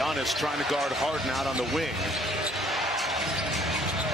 Giannis trying to guard Harden out on the wing.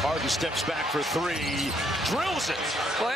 Harden steps back for three, drills it. Well,